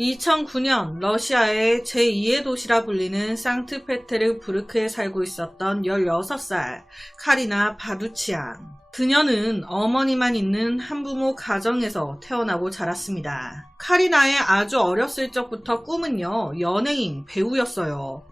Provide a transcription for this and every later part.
2009년 러시아의 제2의 도시라 불리는 상트페테르부르크에 살고 있었던 16살 카리나 바두치안. 그녀는 어머니만 있는 한부모 가정에서 태어나고 자랐습니다. 카리나의 아주 어렸을 적부터 꿈은요, 연예인, 배우였어요.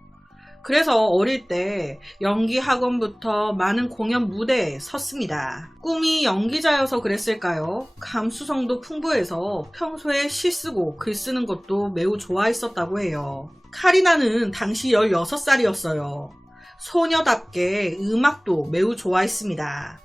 그래서 어릴 때 연기 학원부터 많은 공연 무대에 섰습니다. 꿈이 연기자여서 그랬을까요? 감수성도 풍부해서 평소에 시 쓰고 글 쓰는 것도 매우 좋아했었다고 해요. 카리나는 당시 16살이었어요. 소녀답게 음악도 매우 좋아했습니다.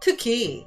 특히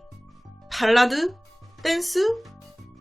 발라드, 댄스,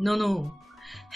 노노,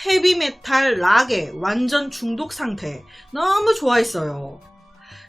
헤비메탈, 락에 완전 중독 상태 너무 좋아했어요.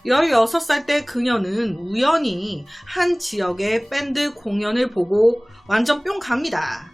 16살 때 그녀는 우연히 한 지역의 밴드 공연을 보고 완전 뿅 갑니다.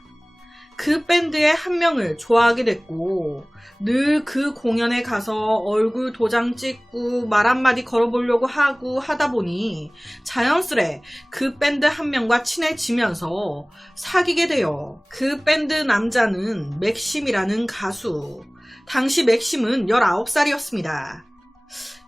그 밴드의 한 명을 좋아하게 됐고, 늘 그 공연에 가서 얼굴 도장 찍고 말 한마디 걸어보려고 하고 하다 보니 자연스레 그 밴드 한 명과 친해지면서 사귀게 돼요. 그 밴드 남자는 맥심이라는 가수. 당시 맥심은 19살이었습니다.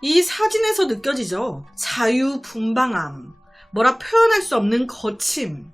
이 사진에서 느껴지죠. 자유분방함, 뭐라 표현할 수 없는 거침,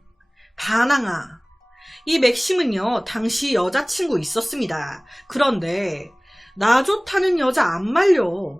반항아. 이 맥심은요, 당시 여자친구 있었습니다. 그런데, 나 좋다는 여자 안 말려.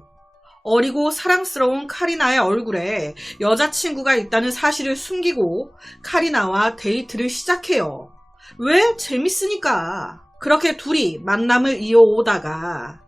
어리고 사랑스러운 카리나의 얼굴에 여자친구가 있다는 사실을 숨기고 카리나와 데이트를 시작해요. 왜? 재밌으니까. 그렇게 둘이 만남을 이어오다가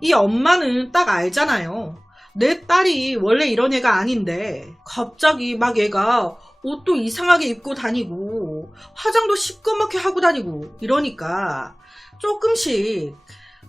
이 엄마는 딱 알잖아요. 내 딸이 원래 이런 애가 아닌데 갑자기 막 얘가 옷도 이상하게 입고 다니고 화장도 시꺼멓게 하고 다니고 이러니까 조금씩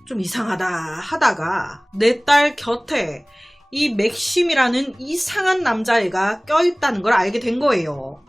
좀 이상하다 하다가 내 딸 곁에 이 맥심이라는 이상한 남자애가 껴있다는 걸 알게 된 거예요.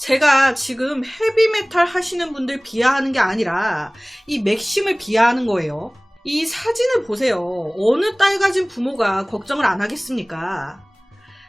제가 지금 헤비메탈 하시는 분들 비하하는 게 아니라 이 맥심을 비하하는 거예요. 이 사진을 보세요. 어느 딸 가진 부모가 걱정을 안 하겠습니까?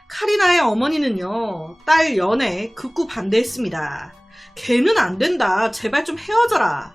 카리나의 어머니는요, 딸 연애 극구 반대했습니다. 걔는 안 된다. 제발 좀 헤어져라.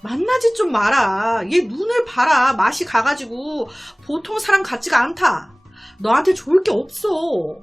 만나지 좀 마라. 얘 눈을 봐라. 맛이 가가지고 보통 사람 같지가 않다. 너한테 좋을 게 없어.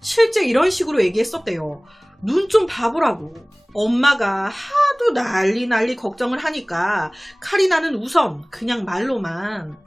실제 이런 식으로 얘기했었대요. 눈 좀 봐보라고. 엄마가 하도 난리 난리 걱정을 하니까 카리나는 우선 그냥 말로만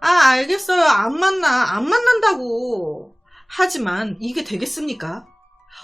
아 알겠어요 안 만나 안 만난다고 하지만 이게 되겠습니까?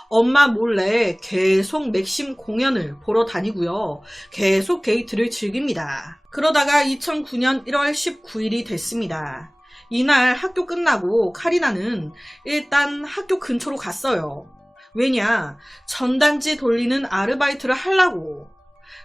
엄마 몰래 계속 맥심 공연을 보러 다니고요. 계속 데이트를 즐깁니다. 그러다가 2009년 1월 19일이 됐습니다. 이날 학교 끝나고 카리나는 일단 학교 근처로 갔어요. 왜냐, 전단지 돌리는 아르바이트를 하려고.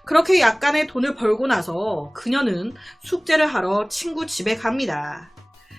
그렇게 약간의 돈을 벌고 나서 그녀는 숙제를 하러 친구 집에 갑니다.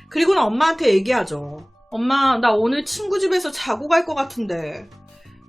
그리고는 엄마한테 얘기하죠. 엄마, 나 오늘 친구 집에서 자고 갈 것 같은데.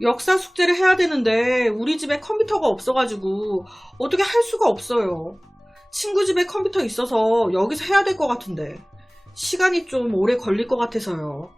역사 숙제를 해야 되는데 우리 집에 컴퓨터가 없어가지고 어떻게 할 수가 없어요. 친구 집에 컴퓨터 있어서 여기서 해야 될 것 같은데. 시간이 좀 오래 걸릴 것 같아서요.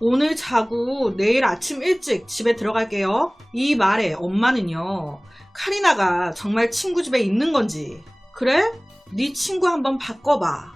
오늘 자고 내일 아침 일찍 집에 들어갈게요. 이 말에 엄마는요. 카리나가 정말 친구 집에 있는 건지 그래? 네 친구 한번 바꿔봐.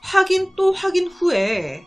확인 또 확인 후에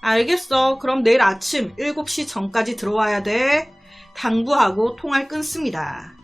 알겠어. 그럼 내일 아침 7시 전까지 들어와야 돼. 당부하고 통화를 끊습니다.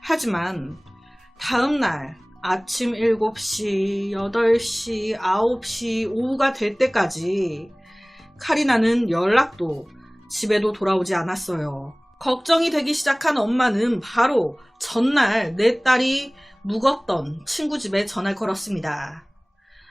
하지만 다음날 아침 7시, 8시, 9시, 오후가 될 때까지 카리나는 연락도 집에도 돌아오지 않았어요. 걱정이 되기 시작한 엄마는 바로 전날 내 딸이 묵었던 친구 집에 전화를 걸었습니다.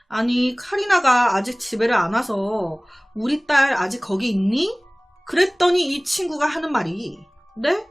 아니, 카리나가 아직 집에를 안 와서 우리 딸 아직 거기 있니? 그랬더니 이 친구가 하는 말이 네?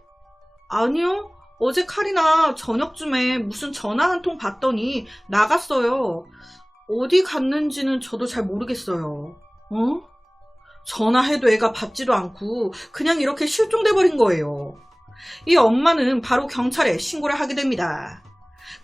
아니요. 어제 카리나 저녁쯤에 무슨 전화 한 통 받더니 나갔어요. 어디 갔는지는 저도 잘 모르겠어요. 어? 전화해도 애가 받지도 않고 그냥 이렇게 실종돼 버린 거예요. 이 엄마는 바로 경찰에 신고를 하게 됩니다.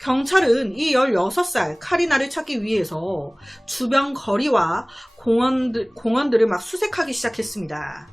경찰은 이 16살 카리나를 찾기 위해서 주변 거리와 공원들, 공원들을 막 수색하기 시작했습니다.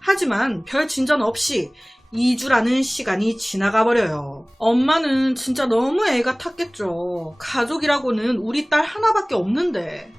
하지만 별 진전 없이 2주라는 시간이 지나가 버려요. 엄마는 진짜 너무 애가 탔겠죠. 가족이라고는 우리 딸 하나밖에 없는데.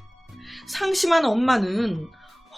상심한 엄마는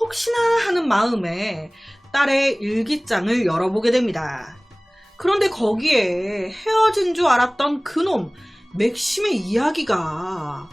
혹시나 하는 마음에 딸의 일기장을 열어보게 됩니다. 그런데 거기에 헤어진 줄 알았던 그놈 맥심의 이야기가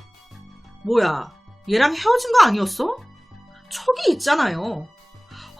뭐야 얘랑 헤어진 거 아니었어? 촉이 있잖아요.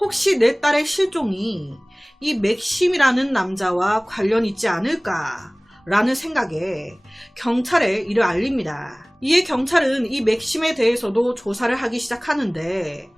혹시 내 딸의 실종이 이 맥심이라는 남자와 관련 있지 않을까 라는 생각에 경찰에 이를 알립니다. 이에 경찰은 이 맥심에 대해서도 조사를 하기 시작하는데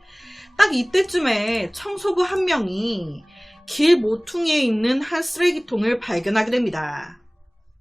딱 이때쯤에 청소부 한 명이 길 모퉁이에 있는 한 쓰레기통을 발견하게 됩니다.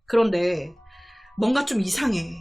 그런데 뭔가 좀 이상해.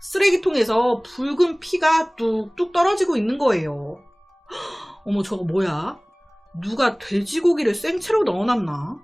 쓰레기통에서 붉은 피가 뚝뚝 떨어지고 있는 거예요. 어머, 저거 뭐야? 누가 돼지고기를 생채로 넣어놨나?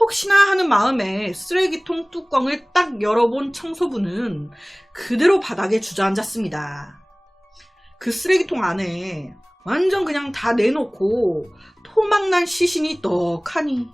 혹시나 하는 마음에 쓰레기통 뚜껑을 딱 열어본 청소부는 그대로 바닥에 주저앉았습니다. 그 쓰레기통 안에 완전 그냥 다 내놓고 토막난 시신이 떡하니.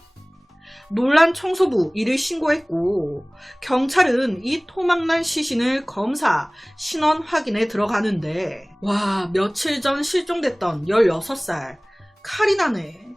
놀란 청소부 이를 신고했고 경찰은 이 토막난 시신을 검사 신원 확인에 들어가는데 와 며칠 전 실종됐던 16살 카리나네.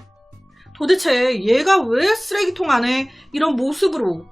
도대체 얘가 왜 쓰레기통 안에 이런 모습으로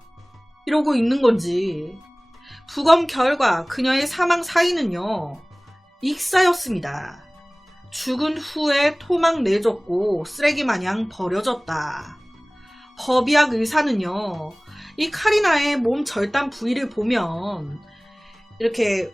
이러고 있는 건지. 부검 결과 그녀의 사망 사인은요 익사였습니다. 죽은 후에 토막 내줬고 쓰레기 마냥 버려졌다. 법의학 의사는요, 이 카리나의 몸 절단 부위를 보면, 이렇게,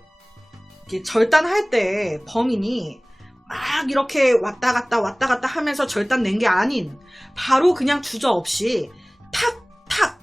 이렇게 절단할 때 범인이 막 이렇게 왔다 갔다 왔다 갔다 하면서 절단 낸 게 아닌, 바로 그냥 주저 없이 탁, 탁!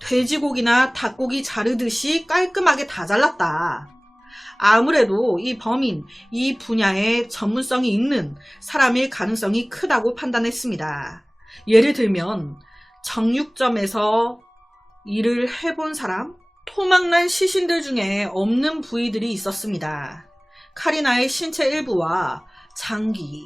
돼지고기나 닭고기 자르듯이 깔끔하게 다 잘랐다. 아무래도 이 범인, 이 분야에 전문성이 있는 사람일 가능성이 크다고 판단했습니다. 예를 들면, 정육점에서 일을 해본 사람? 토막난 시신들 중에 없는 부위들이 있었습니다. 카리나의 신체 일부와 장기.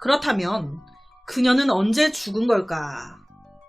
그렇다면 그녀는 언제 죽은 걸까?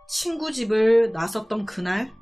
친구 집을 나섰던 그날?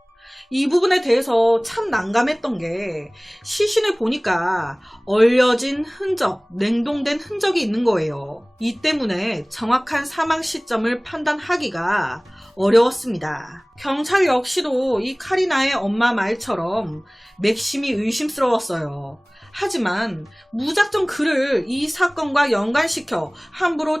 이 부분에 대해서 참 난감했던 게 시신을 보니까 얼려진 흔적, 냉동된 흔적이 있는 거예요. 이 때문에 정확한 사망 시점을 판단하기가 어려웠습니다. 경찰 역시도 이 카리나의 엄마 말처럼 맥심이 의심스러웠어요. 하지만 무작정 그를 이 사건과 연관시켜 함부로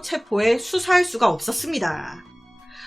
체포해 수사할 수가 없었습니다.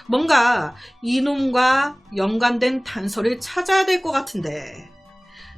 뭔가 이놈과 연관된 단서를 찾아야 될 것 같은데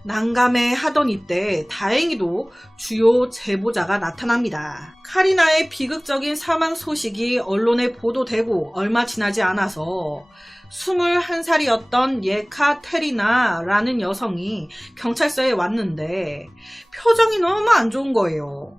난감해 하던 이때 다행히도 주요 제보자가 나타납니다. 카리나의 비극적인 사망 소식이 언론에 보도되고 얼마 지나지 않아서 21살이었던 예카테리나라는 여성이 경찰서에 왔는데 표정이 너무 안 좋은 거예요.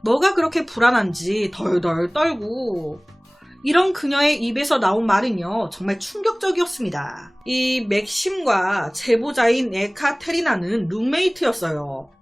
뭐가 그렇게 불안한지 덜덜 떨고 이런 그녀의 입에서 나온 말은요, 정말 충격적이었습니다. 이 맥심과 제보자인 에카테리나는 룸메이트였어요.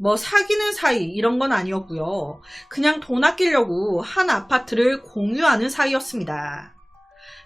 뭐 사귀는 사이 이런 건 아니었고요. 그냥 돈 아끼려고 한 아파트를 공유하는 사이였습니다.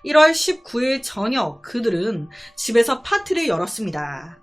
1월 19일 저녁 그들은 집에서 파티를 열었습니다.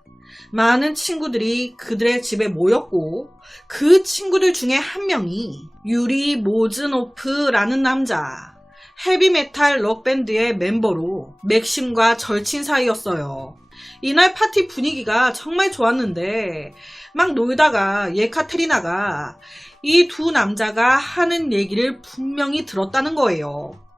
많은 친구들이 그들의 집에 모였고 그 친구들 중에 한 명이 유리 모즈노프라는 남자 헤비메탈 록밴드의 멤버로 맥심과 절친 사이였어요. 이날 파티 분위기가 정말 좋았는데 막 놀다가 예카테리나가 이 두 남자가 하는 얘기를 분명히 들었다는 거예요.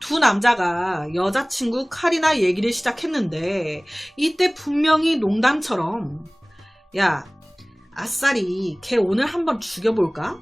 두 남자가 여자친구 카리나 얘기를 시작했는데 이때 분명히 농담처럼 야 아싸리 걔 오늘 한번 죽여볼까?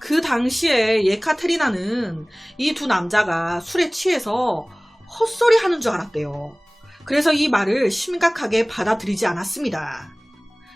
그 당시에 예카테리나는 이 두 남자가 술에 취해서 헛소리 하는 줄 알았대요. 그래서 이 말을 심각하게 받아들이지 않았습니다.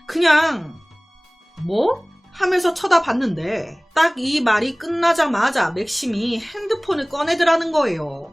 그냥 뭐? 하면서 쳐다봤는데 딱 이 말이 끝나자마자 맥심이 핸드폰을 꺼내더라는 거예요.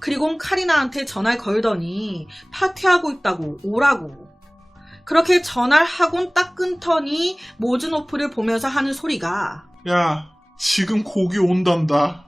그리고 카리나한테 전화를 걸더니 파티하고 있다고 오라고. 그렇게 전화를 하곤 딱 끊더니 모즈노프를 보면서 하는 소리가 야, 지금 고기 온단다.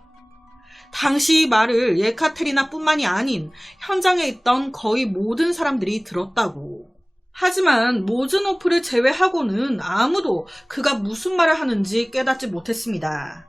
당시 이 말을 예카테리나 뿐만이 아닌 현장에 있던 거의 모든 사람들이 들었다고. 하지만 모즈노프를 제외하고는 아무도 그가 무슨 말을 하는지 깨닫지 못했습니다.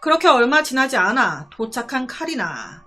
그렇게 얼마 지나지 않아 도착한 카리나.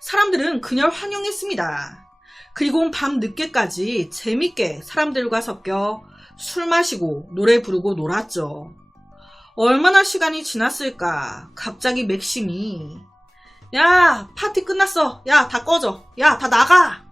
사람들은 그녀를 환영했습니다. 그리고 밤 늦게까지 재밌게 사람들과 섞여 술 마시고 노래 부르고 놀았죠. 얼마나 시간이 지났을까? 갑자기 맥심이 야 파티 끝났어. 야 다 꺼져. 야 다 나가.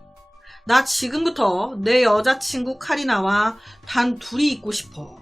나 지금부터 내 여자친구 카리나와 단 둘이 있고 싶어.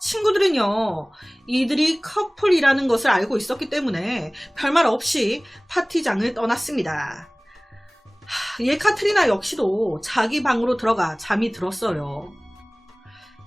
친구들은요, 이들이 커플이라는 것을 알고 있었기 때문에 별말 없이 파티장을 떠났습니다. 하, 예카트리나 역시도 자기 방으로 들어가 잠이 들었어요.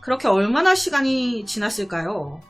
그렇게 얼마나 시간이 지났을까요?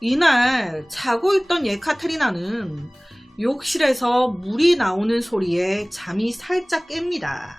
이날 자고 있던 예카트리나는 욕실에서 물이 나오는 소리에 잠이 살짝 깹니다.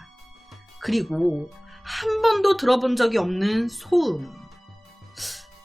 그리고 한 번도 들어본 적이 없는 소음.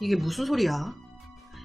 이게 무슨 소리야?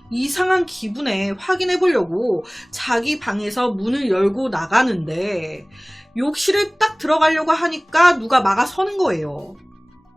이상한 기분에 확인해 보려고 자기 방에서 문을 열고 나가는데 욕실을 딱 들어가려고 하니까 누가 막아 서는 거예요.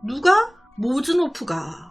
누가? 모즈노프가.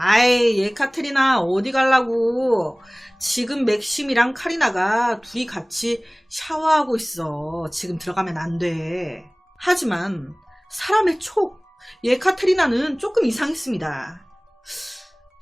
아이, 예카테리나 어디 갈라고. 지금 맥심이랑 카리나가 둘이 같이 샤워하고 있어. 지금 들어가면 안 돼. 하지만 사람의 촉, 예카테리나는 조금 이상했습니다.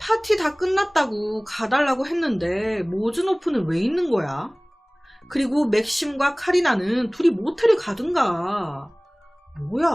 파티 다 끝났다고 가달라고 했는데 모즈노프는 왜 있는 거야? 그리고 맥심과 카리나는 둘이 모텔을 가든가. 뭐야?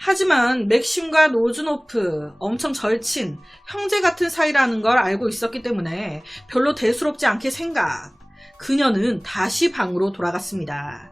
하지만 맥심과 노즈노프 엄청 절친 형제 같은 사이라는 걸 알고 있었기 때문에 별로 대수롭지 않게 생각. 그녀는 다시 방으로 돌아갔습니다.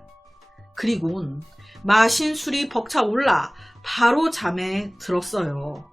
그리곤 마신 술이 벅차올라 바로 잠에 들었어요.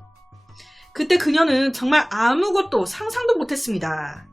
그때 그녀는 정말 아무것도 상상도 못했습니다.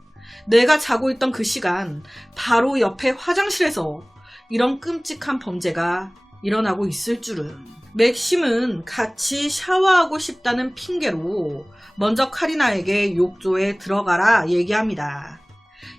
내가 자고 있던 그 시간 바로 옆에 화장실에서 이런 끔찍한 범죄가 일어나고 있을 줄은. 맥심은 같이 샤워하고 싶다는 핑계로 먼저 카리나에게 욕조에 들어가라 얘기합니다.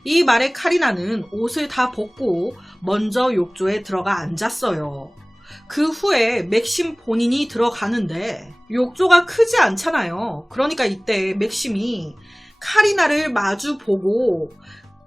이 말에 카리나는 옷을 다 벗고 먼저 욕조에 들어가 앉았어요. 그 후에 맥심 본인이 들어가는데 욕조가 크지 않잖아요. 그러니까 이때 맥심이 카리나를 마주 보고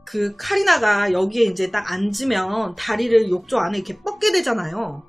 그 카리나가 여기에 이제 딱 앉으면 다리를 욕조 안에 이렇게 뻗게 되잖아요.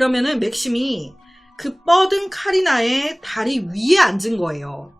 그러면은 맥심이 그 뻗은 카리나의 다리 위에 앉은 거예요.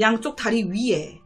양쪽 다리 위에.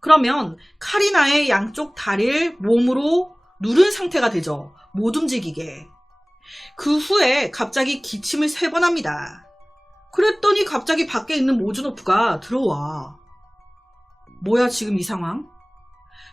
그러면 카리나의 양쪽 다리를 몸으로 누른 상태가 되죠. 못 움직이게. 그 후에 갑자기 기침을 세 번 합니다. 그랬더니 갑자기 밖에 있는 모즈노프가 들어와. 뭐야 지금 이 상황?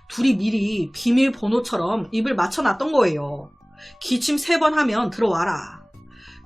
둘이 미리 비밀번호처럼 입을 맞춰놨던 거예요. 기침 세 번 하면 들어와라.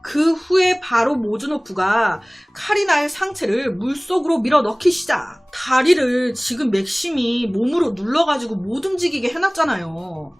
그 후에 바로 모즈노프가 카리나의 상체를 물속으로 밀어 넣기 시작. 다리를 지금 맥심이 몸으로 눌러가지고 못 움직이게 해놨잖아요.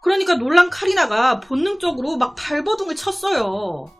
그러니까 놀란 카리나가 본능적으로 막 발버둥을 쳤어요.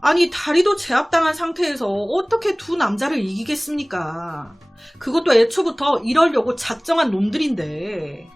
아니, 다리도 제압당한 상태에서 어떻게 두 남자를 이기겠습니까? 그것도 애초부터 이러려고 작정한 놈들인데.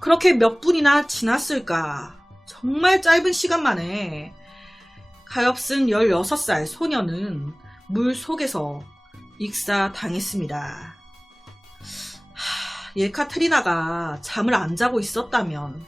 그렇게 몇 분이나 지났을까? 정말 짧은 시간 만에 가엾은 16살 소녀는 물 속에서 익사당했습니다. 예카트리나가 잠을 안 자고 있었다면,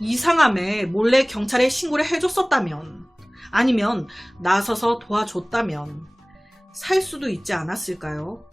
이상함에 몰래 경찰에 신고를 해줬었다면, 아니면 나서서 도와줬다면, 살 수도 있지 않았을까요?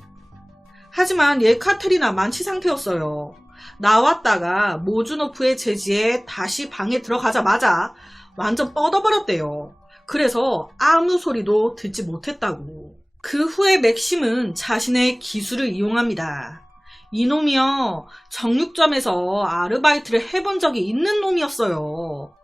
하지만 예카테리나 만취 상태였어요. 나왔다가 모주노프의 제지에 다시 방에 들어가자마자 완전 뻗어버렸대요. 그래서 아무 소리도 듣지 못했다고. 그 후에 맥심은 자신의 기술을 이용합니다. 이놈이요, 정육점에서 아르바이트를 해본 적이 있는 놈이었어요.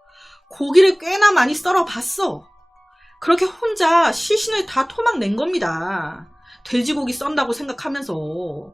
고기를 꽤나 많이 썰어 봤어. 그렇게 혼자 시신을 다 토막 낸 겁니다. 돼지고기 썬다고 생각하면서.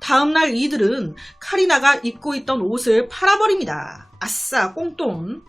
다음날 이들은 카리나가 입고 있던 옷을 팔아버립니다. 아싸, 꽁돈.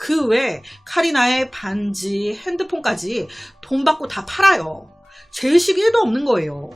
그외 카리나의 반지, 핸드폰까지 돈 받고 다 팔아요. 죄의식 1도 없는 거예요.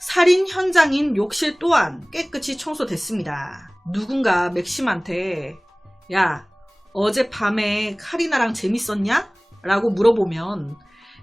살인 현장인 욕실 또한 깨끗이 청소됐습니다. 누군가 맥심한테 야 어제 밤에 카리나랑 재밌었냐? 라고 물어보면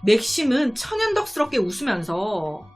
맥심은 천연덕스럽게 웃으면서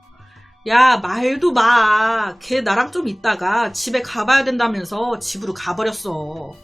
야 말도 마. 걔 나랑 좀 있다가 집에 가봐야 된다면서 집으로 가버렸어.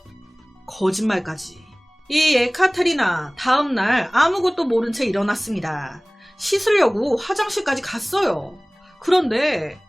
거짓말까지. 이 에카테리나 다음날 아무것도 모른 채 일어났습니다. 씻으려고 화장실까지 갔어요. 그런데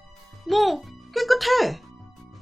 뭐 깨끗해.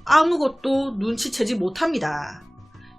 아무것도 눈치채지 못합니다.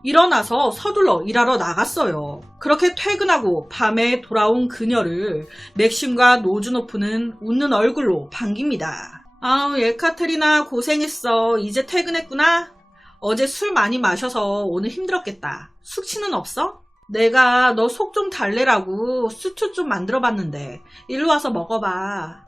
일어나서 서둘러 일하러 나갔어요. 그렇게 퇴근하고 밤에 돌아온 그녀를 맥심과 노즈노프는 웃는 얼굴로 반깁니다. 아우, 에카테리나 고생했어. 이제 퇴근했구나? 어제 술 많이 마셔서 오늘 힘들었겠다. 숙취는 없어? 내가 너 속 좀 달래라고 수초 좀 만들어 봤는데 일로 와서 먹어봐.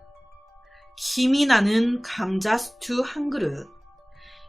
김이 나는 감자 스튜 한 그릇.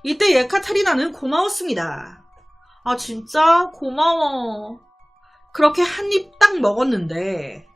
이때 예카테리나는 고마웠습니다. 아, 진짜 고마워. 그렇게 한 입 딱 먹었는데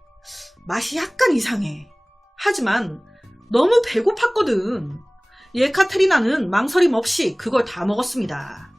맛이 약간 이상해. 하지만 너무 배고팠거든. 예카테리나는 망설임 없이 그걸 다 먹었습니다.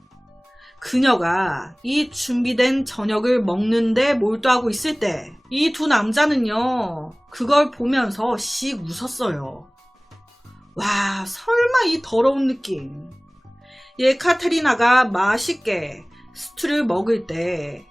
그녀가 이 준비된 저녁을 먹는데 몰두하고 있을 때 이 두 남자는요, 그걸 보면서 씩 웃었어요. 와, 설마 이 더러운 느낌. 예카테리나가 맛있게 스튜를 먹을 때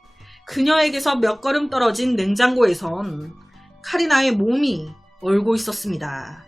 그녀에게서 몇 걸음 떨어진 냉장고에선 카리나의 몸이 얼고 있었습니다.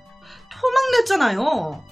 토막 냈잖아요.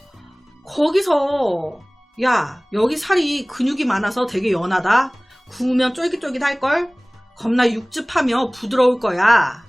거기서 야 여기 살이 근육이 많아서 되게 연하다. 구우면 쫄깃쫄깃할걸? 겁나 육즙하며 부드러울 거야.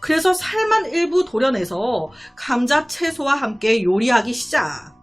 그래서 살만 일부 도려내서 감자 채소와 함께 요리하기 시작.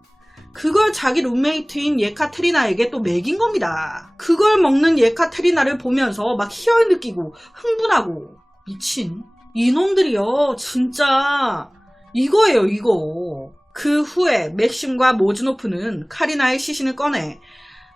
그걸 자기 룸메이트인 예카테리나에게 또 먹인 겁니다. 그걸 먹는 예카테리나를 보면서 막 희열 느끼고 흥분하고 미친 이놈들이요 진짜 이거예요 이거. 그 후에 맥심과 모즈노프는 카리나의 시신을 꺼내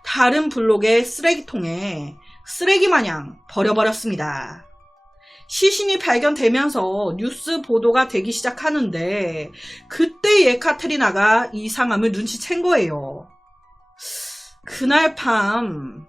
다른 블록의 쓰레기통에 쓰레기 마냥 버려버렸습니다. 시신이 발견되면서 뉴스 보도가 되기 시작하는데 그때 예카테리나가 이상함을 눈치챈 거예요. 그날 밤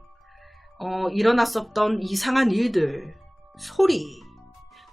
어, 일어났었던 이상한 일들, 소리,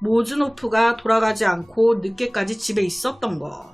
모즈노프가 돌아가지 않고 늦게까지 집에 있었던 것,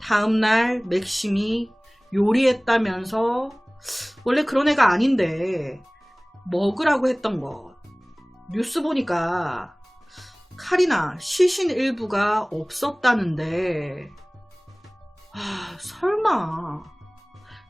다음날 맥심이 요리했다면서 원래 그런 애가 아닌데 먹으라고 했던 것, 뉴스 보니까 칼이나 시신 일부가 없었다는데, 아, 설마.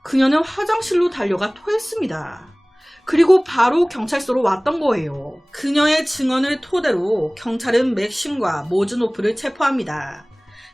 그녀는 화장실로 달려가 토했습니다. 그리고 바로 경찰서로 왔던 거예요. 그녀의 증언을 토대로 경찰은 맥심과 모즈노프를 체포합니다.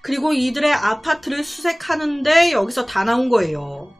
그리고 이들의 아파트를 수색하는데 여기서 다 나온 거예요.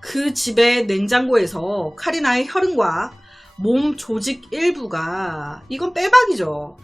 그 집의 냉장고에서 카리나의 혈흔과 몸 조직 일부가 이건 빼박이죠.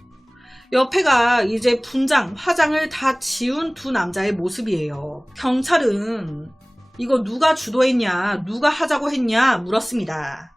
옆에가 이제 분장, 화장을 다 지운 두 남자의 모습이에요. 경찰은 이거 누가 주도했냐, 누가 하자고 했냐 물었습니다.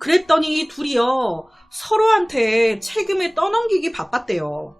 그랬더니 이 둘이요 서로한테 책임을 떠넘기기 바빴대요.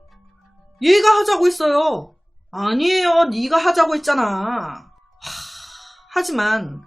얘가 하자고 했어요. 아니에요, 네가 하자고 했잖아. 하, 하지만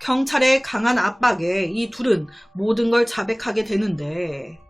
경찰의 강한 압박에 이 둘은 모든 걸 자백하게 되는데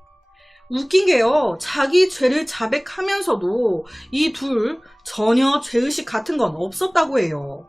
웃긴 게요. 자기 죄를 자백하면서도 이 둘 전혀 죄의식 같은 건 없었다고 해요.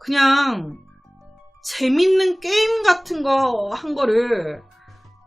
그냥 재밌는 게임 같은 거 한 거를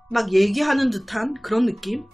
막 얘기하는 듯한 그런 느낌?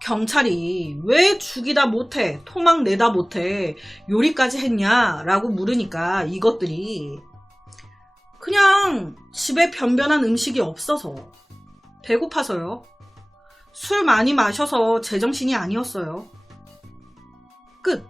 경찰이 왜 죽이다 못해, 토막 내다 못해, 요리까지 했냐라고 물으니까 이것들이 그냥 집에 변변한 음식이 없어서 배고파서요. 술 많이 마셔서 제정신이 아니었어요. 끝.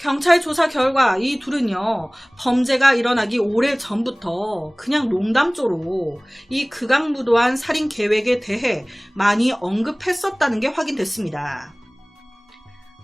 경찰 조사 결과 이 둘은요, 범죄가 일어나기 오래 전부터 그냥 농담조로 이 극악무도한 살인 계획에 대해 많이 언급했었다는 게 확인됐습니다.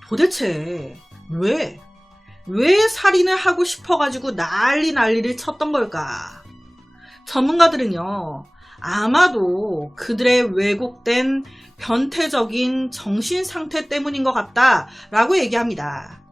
도대체 왜, 왜 살인을 하고 싶어가지고 난리 난리를 쳤던 걸까? 전문가들은요, 아마도 그들의 왜곡된 변태적인 정신 상태 때문인 것 같다라고 얘기합니다.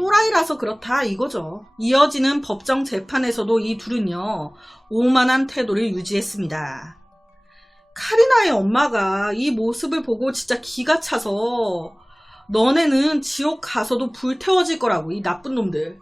또라이라서 그렇다 이거죠. 이어지는 법정 재판에서도 이 둘은요, 오만한 태도를 유지했습니다. 카리나의 엄마가 이 모습을 보고 진짜 기가 차서 너네는 지옥 가서도 불태워질 거라고 이 나쁜 놈들.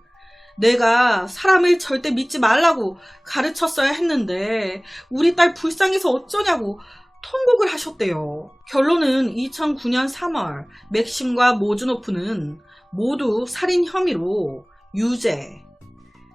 내가 사람을 절대 믿지 말라고 가르쳤어야 했는데 우리 딸 불쌍해서 어쩌냐고 통곡을 하셨대요. 결론은 2009년 3월 맥심과 모즈노프는 모두 살인 혐의로 유죄,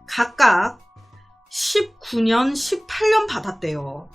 각각 19년, 18년 받았대요.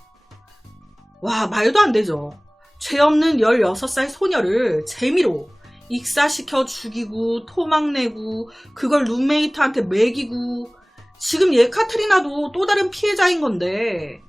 와, 말도 안 되죠. 죄 없는 16살 소녀를 재미로 익사시켜 죽이고 토막내고 그걸 룸메이트한테 먹이고 지금 예카트리나도 또 다른 피해자인 건데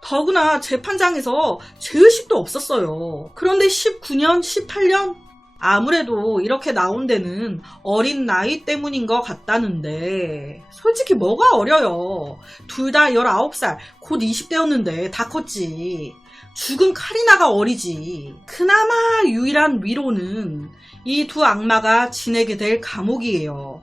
더구나 재판장에서 죄의식도 없었어요. 그런데 19년, 18년? 아무래도 이렇게 나온 데는 어린 나이 때문인 것 같다는데 솔직히 뭐가 어려요. 둘 다 19살, 곧 20대였는데 다 컸지. 죽은 카리나가 어리지. 그나마 유일한 위로는 이 두 악마가 지내게 될 감옥이에요.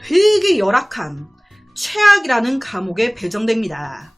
되게 열악한 최악이라는 감옥에 배정됩니다.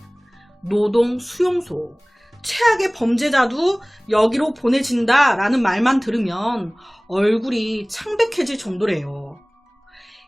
노동 수용소. 최악의 범죄자도 여기로 보내진다라는 말만 들으면 얼굴이 창백해질 정도래요.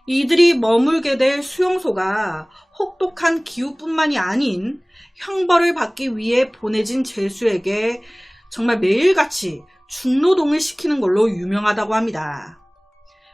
이들이 머물게 될 수용소가 혹독한 기후뿐만이 아닌 형벌을 받기 위해 보내진 죄수에게 정말 매일같이 중노동을 시키는 걸로 유명하다고 합니다.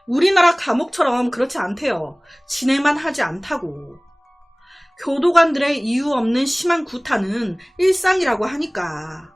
우리나라 감옥처럼 그렇지 않대요. 지낼만 하지 않다고. 교도관들의 이유 없는 심한 구타는 일상이라고 하니까.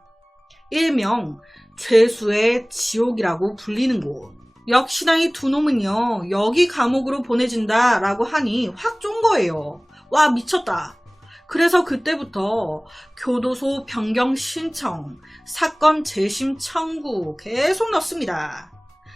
일명 죄수의 지옥이라고 불리는 곳. 역시나 이두 놈은요, 여기 감옥으로 보내진다 라고 하니 확 쫀 거예요. 와, 미쳤다. 그래서 그때부터 교도소 변경 신청, 사건 재심 청구 계속 넣습니다.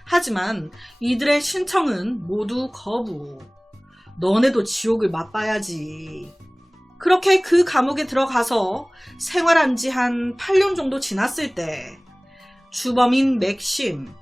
하지만 이들의 신청은 모두 거부. 너네도 지옥을 맛봐야지. 그렇게 그 감옥에 들어가서 생활한 지 한 8년 정도 지났을 때 주범인 맥심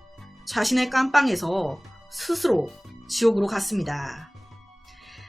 자신의 깜빵에서 스스로 지옥으로 갔습니다.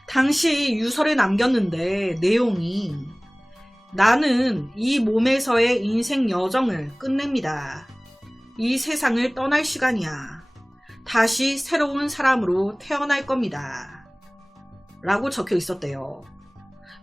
당시 유서를 남겼는데 내용이 나는 이 몸에서의 인생 여정을 끝냅니다. 이 세상을 떠날 시간이야. 다시 새로운 사람으로 태어날 겁니다. 라고 적혀 있었대요.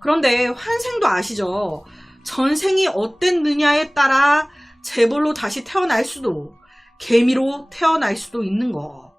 그런데 환생도 아시죠? 전생이 어땠느냐에 따라 재벌로 다시 태어날 수도, 개미로 태어날 수도 있는 거.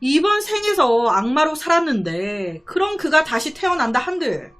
이번 생에서 악마로 살았는데, 그럼 그가 다시 태어난다 한들,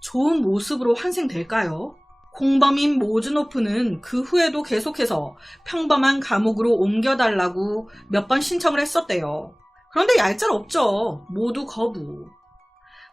좋은 모습으로 환생될까요? 공범인 모즈노프는 그 후에도 계속해서 평범한 감옥으로 옮겨달라고 몇 번 신청을 했었대요. 그런데 얄짤 없죠. 모두 거부.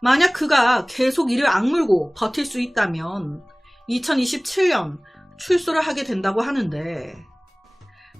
만약 그가 계속 이를 악물고 버틸 수 있다면 2027년 출소를 하게 된다고 하는데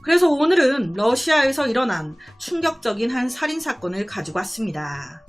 그래서 오늘은 러시아에서 일어난 충격적인 한 살인 사건을 가지고 왔습니다.